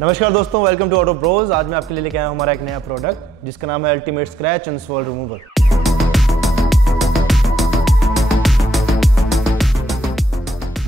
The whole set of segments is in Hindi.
नमस्कार दोस्तों वेलकम टू ऑटो ब्रोज आज मैं आपके लिए लेके आया हूँ हमारा एक नया प्रोडक्ट जिसका नाम है ultimate scratch and swirl removal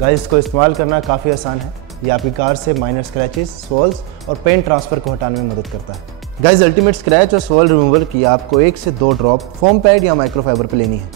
guys इसको इस्तेमाल करना काफ़ी आसान है। ये आपकी कार से माइनर स्क्रैचेस स्वॉल्स और पेंट ट्रांसफ़र को हटाने में मदद करता है। गाइस अल्टीमेट स्क्रैच और स्वॉल रिमूवल की आपको एक से दो ड्रॉप फोम पैड या माइक्रोफाइबर पर लेनी है,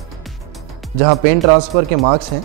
जहाँ पेंट ट्रांसफ़र के मार्क्स हैं।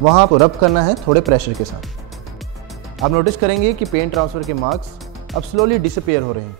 वहाँ आपको रब करना है थोड़े प्रेशर के साथ। आप नोटिस करेंगे कि पेन ट्रांसफ़र के मार्क्स अब स्लोली डिसअपेयर हो रहे हैं।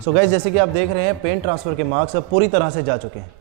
सो so गैस जैसे कि आप देख रहे हैं पेन ट्रांसफ़र के मार्क्स अब पूरी तरह से जा चुके हैं।